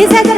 회사가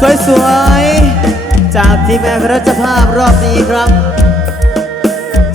สวยๆ จากทีมงานรัชภาพรอบนี้ครับ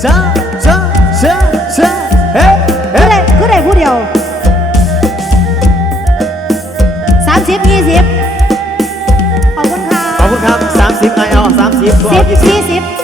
จ้าจ้าจ้าจ้าเฮ้เฮ้ก็ได้ผู้เดียวสามสิบยี่สิบขอบคุณค่ะขอบคุณครับสามสิบไอเอาสามสิบยี่สิบ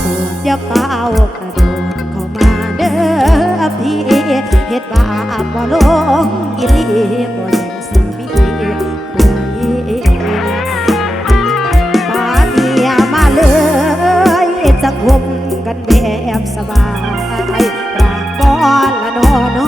สูดจะเป้ากระโดดเข้ามาเด้อพี่เฮ็ดบาปบ่ลงอีหลีบ่เล่นสิมีผู้ใดมาเมียมาเลยจะคุมกันแบบสบายปราก้อนละนอน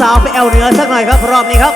สาวๆ ไปแอวเหนือสักหน่อยครับ รอบนี้ครับ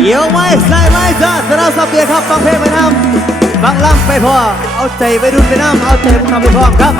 เยี่ยวไม้ใส่ไม้จ้าสาวสับเบียครับฟังเพลงไปน้ำฟังล่ำไปพอเอาใจไปรุ่นไปน้ำเอาใจไปทำไปพร้อมครับ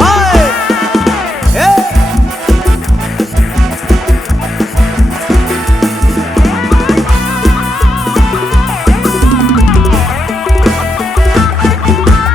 เฮ้ยเฮ้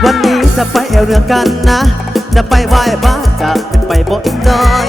วันนี้จะไปเอวเรือกันนะ จะไปไหว้พระ จะไปบนดอย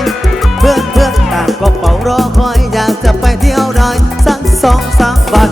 เพื่อนเพื่อนต่างก็เป่ารอคอยอยากจะไปเที่ยวดอยสักสองสามวัน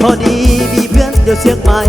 พอดีมีเพื่อนอยู่เชียงใหม่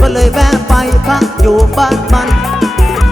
ก็เลยแวะไปพักอยู่บ้านมัน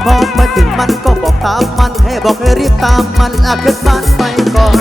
พอไปถึงมันก็บอกตามมันให้บอกให้รีบตามมันอาขึ้นบ้านไปก่อน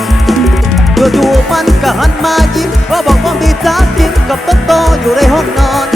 เพื่อดูมันก็หันมายิ้มเพราบอกว่ามีจ้าจิ้มกับต้นโตอยู่ในห้องนอน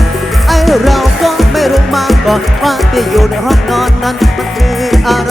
ไอเราก็ไม่รู้มาก่อนว่าที่อยู่ในห้องนอนนั้นมันคืออะไร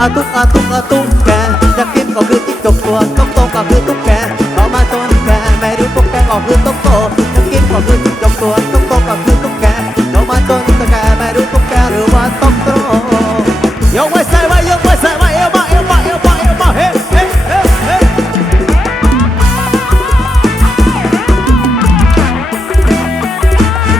อาตุกอาตุกอาตุกแกจะกินก็คือจิ้งจกตัวตุ๊กโตก็คือตุ๊กแกต่อมาจนแกไม่รู้ตุ๊กแกก็คือตุ๊กโตจะกินก็คือ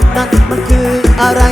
อนนั้นมันคืออะไร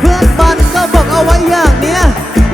เพื่อนมันก็บอกเอาไว้อย่างเนี้ย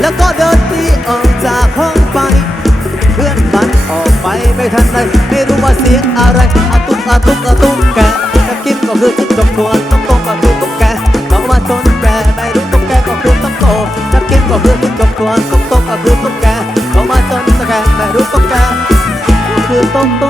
แล้วก็เดินหนีออกจากห้องไป เพื่อนมันออกไปไม่ทันไรไม่รู้ว่าเสียงอะไรอาตุกอาตุกอาตุกแกจะกินก็คือจิ๊กจกตัวตุ๊กโตก็คือตุ๊กแกเพราะว่าจนแกไม่รู้ตุ๊กแกก็คือตุ๊กโตจะกินก็คือจิ๊กจกตัวตุ๊กโตก็คือตุ๊กแกเพราะว่าจนแกไม่รู้ตุ๊กแกก็คือตุ๊กโต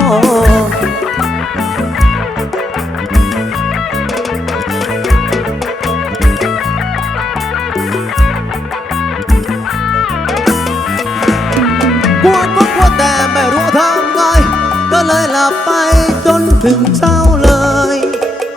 ถึงเช้าเลย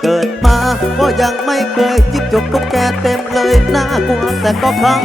เกิดมาก็ยังไม่เคยจิกจกตุ๊กแกเต็มเลยน่ากลัวแต่ก็ครั้ง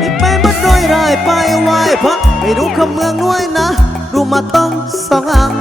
นี่ไปมันน้อยรายไปไหวพระไม่รู้คำเมืองน้วยนะ รู้มาต้องสองอัง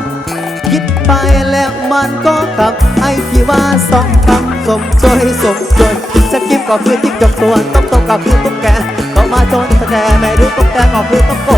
คิดไปแล้วมันก็กลับไอ้ที่ว่าสองคำสมจอยสมจอยจะกินก็คือจิ๊กจกตัวต้องโตก็คือตุ๊กแกก็มาจนตะแกไม่รู้ตุ๊กแกก็คือตุ๊กโก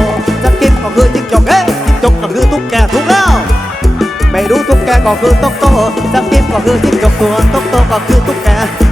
จะกินก็คือจิ๊กจกเอ๊ะจิ๊กจกก็คือตุ๊กแกถูกแล้ว ไม่รู้ตุ๊กแกก็คือตุ๊กโตจะกินก็คือจิ๊กจกตัวตุ๊กโตก็คือตุ๊กแก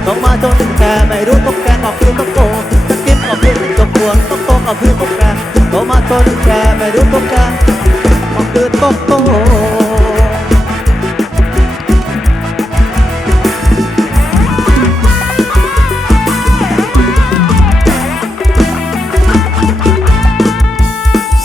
ต้องมาจนแกไม่รู้ตุ๊กแกก็คือตุ๊กโกจะกินก็คือจิ๊กจกตัวตุ๊กโตก็คือตุ๊กแกต้องมาจนแกไม่รู้ตุ๊กแกก็คือตุ๊กโต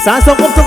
สะสมครบทุกต่อร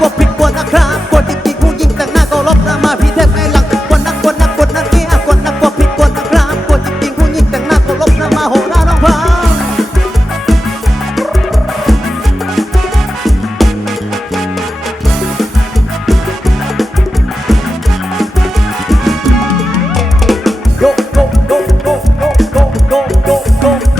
Pop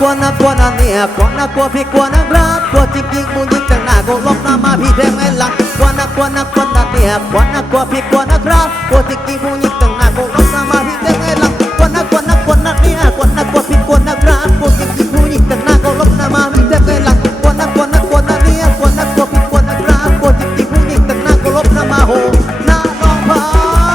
กวนนะกวนนะกวนนะเนี่ยกวนนะกวนพี่กวนนะรักกวนจริงจริงมูยิงจังหน้าก็ลบหน้ามาพี่แทงไม่หลังกวนนะกวนนะกวนนะเนี่ยกวนนะกวนพี่กวนนะรักกวนจริงจริงมูยิง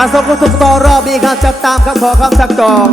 สะสมกุศลต่อรอบนี้ครับจัดตามคำขอคำสักจอง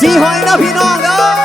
จีหอยนะพี่น้องเอ้ย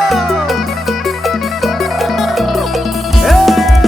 เอ้ย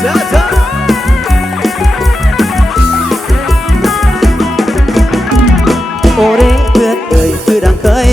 เจ้าเจ้าโอเรเพื่อนเอ่ยคือดังเคย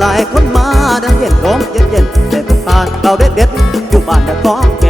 หลายคนมาดังเย็นลมเย็นเย็นแต่ผ่านเราเด็ดเด็ดอยู่บ้านแต่ของแก็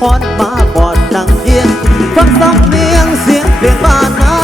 พอนมาบอดดังเทียงฟังสำเนียงเสียงเพลงบ้านนา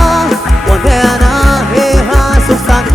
วันแท่นาเฮฮาสุขสันต์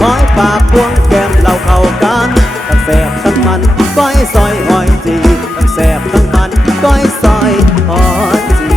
หอยปากพวงแก้มเราเข้ากันทั้งแสบทั้งมันก้อยซอยหอยจีทั้งแสบทั้งมันก้อยซอยหอยจี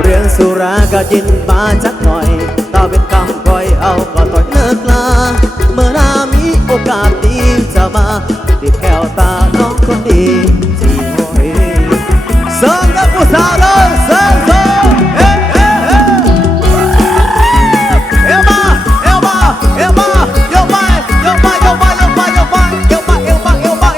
เรื่องสุราก็ยินมาจัก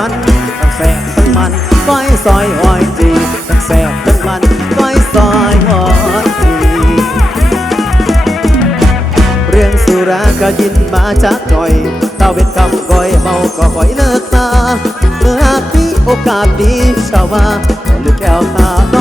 กันตั้งแสบตั้งมันก้อยซอยหอยจีตั้งแสบตั้งมันก้อยซอยหอยจีเรื่องสุราก็ยินมาจากหน่อยเต้าเป็นคำก้อยเมาก็คอยเลิกตาเมื่อหากมีโอกาสดีชาวว่าหรือแก้วตา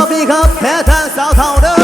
อบนี้ครับ แพ้ทางสาวเท่าเด้อ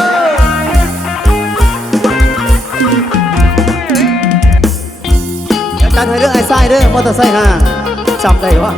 อาจารให้เรื่องไอ้ไส้เด้อมอเตอร์ไซค์ห่าจำได้วะ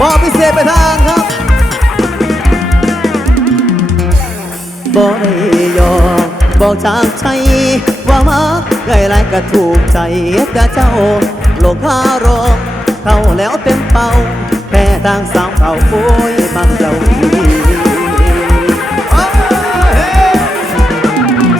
บอพิเศษไปทางครับบอกได้ยอมบอกจากใจว่ามักไกลไรก็ถูกใจแต่เจ้าลงคารม เข้าแล้วเต็มเป่าแพ้ทางสาวเก่าโอ้ยบังเจ้าดี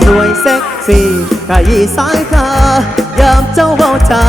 สวยเซ็กซี่กายสายตายามเจ้าเบาจา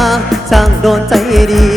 ช่างโดนใจดี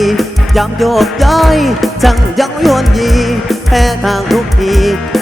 ยามโยกย้ายช่างยังยวนยีแพ้ทางทุกที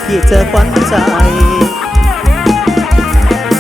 ที่เจอควันใจ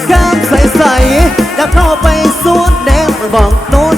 แก้มใสๆอยากเข้าไปสวนแดงบอกโน้น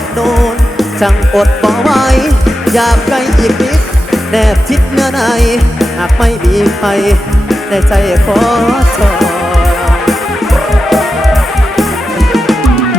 ช่างอดบ่ไหวอยากใกล้อีกนิดแนบชิดเนื้อในหากไม่มีใครในใจขอจอ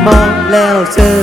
มองแล้วเจอ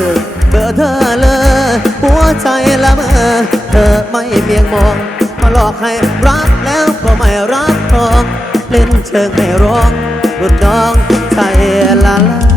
เบอร์เธอเลยหัวใจละเมอเธอไม่เพียงมอง มาหลอกให้รักแล้วก็ไม่รักพอง เล่นเชิงให้ร้องบุญน้องใจละลาย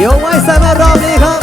เดี๋ยวไว้ใส่มารอบนี้ครับ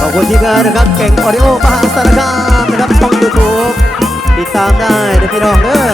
ขอบคุณทีมงานนะครับ เก่งออดิโอมหาสารคามนะครับช่องยูทูบติดตามได้นะพี่น้องเด้อ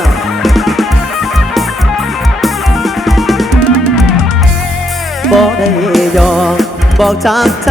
บอกได้ยอมบอกจากใจ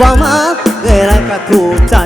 ว่ามาเอ่ยไรก็ถูกใจ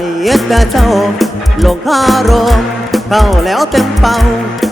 แต่เจ้าลงคารมเข้าแล้วเต็มเป่า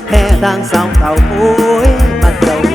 แค่ทางสาวเก่าโอ้ยมันเจ้า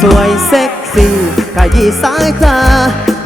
สวยเซ็กซี่ขยี้สายตา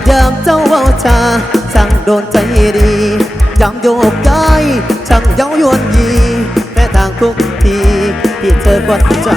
ยามเจ้าเว้าจาช่างโดนใจดียามโยกย้ายช่างเย้ายวนยีแม้ทางทุกทีที่เธอกวัดใจ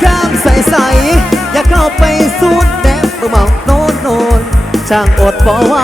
แก้มใสๆอยากเข้าไปสูดแดงเมาโน่นโน่นช่างอดบ่ไหว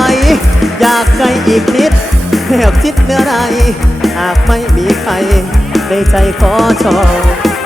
อยากใกล้อีกนิดแนบชิดเนื้อในหากไม่มีใครในใจขอชอบ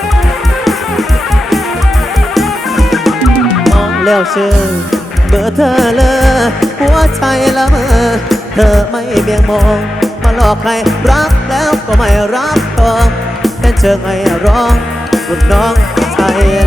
มองแล้วเชื่อเบอร์เธอเลยหัวใจละเมอเธอไม่เบี่ยงมอง มาหลอกให้รักแล้วก็ไม่รับตองแต่เชิงให้ร้องรุ่นน้องใจ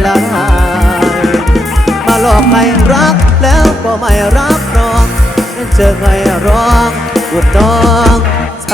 ละลายมาหลอกให้รักแล้วก็ไม่รับรองแต่เชิงให้ร้องรุ่นน้องใจ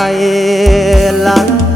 ละลาย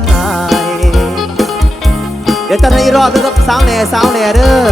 เดี๋ยวจะให้รอบนึงครับสาวแหน่สาวแหน่เด้อ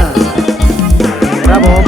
ครับผม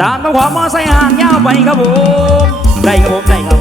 ตามมาขวามอไซค์ห่างยาวไปครับผมได้ครับผมได้ครับ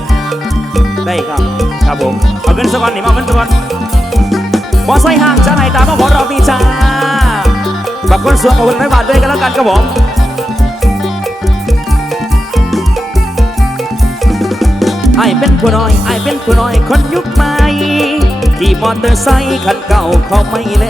ได้ครับครับผมเอาเงินสักวันนี่มาเอาเงินสักวันมอไซค์ห่างจะไหนตามมาขอรอบนี้จ้าฝากคนสวมขอบคุณไม่บาทด้วยกันแล้วกันครับผม ไอเป็นผู้น้อยไอเป็นผู้น้อยคนยุคใหม่ขี่มอเตอร์ไซค์คันเก่าเขาไม่แล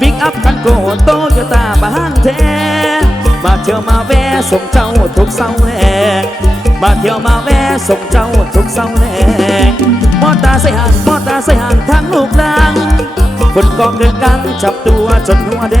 ปิกอัพคันโกโตโยต้าบ้านแท้มาเที่ยวมาแวะส่งเจ้าทุกเสาร์แหลงมาเที่ยวมาแวะส่งเจ้าทุกเสาร์แหลงมอตาใส่ห่างมอตาใส่ห่างทางลูกดังฝนกองเกินกันจับตัวจนหัวแด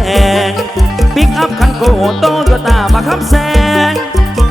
งปิกอัพคันโกโตโยต้ามาคำแซง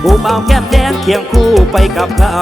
ผู้บ่าแก้มแดง เคียงคู่ไปกับเขา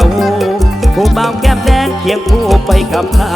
ผู้บ่าวแก้มแดงเคียงคู่ไปกับเขา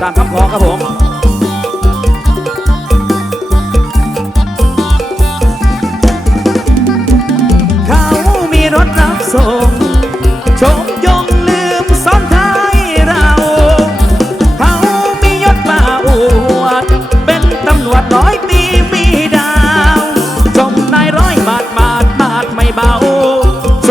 ตามคำขอครับผม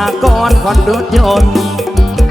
หกรณ์ผ่อนรถยนต์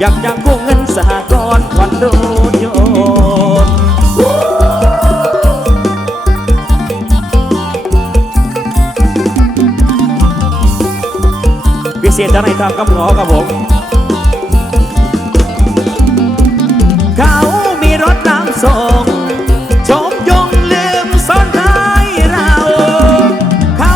อยากจะกู้เงินสหกรณ์ผ่อนรถยนต์พิเศษจะในทำกำหนอกับผมเขามีรถนำส่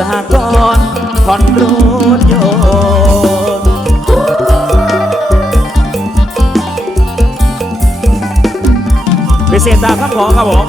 สหกรณ์ผ่อนรถยนต์พิเศษตามคำขอครับผม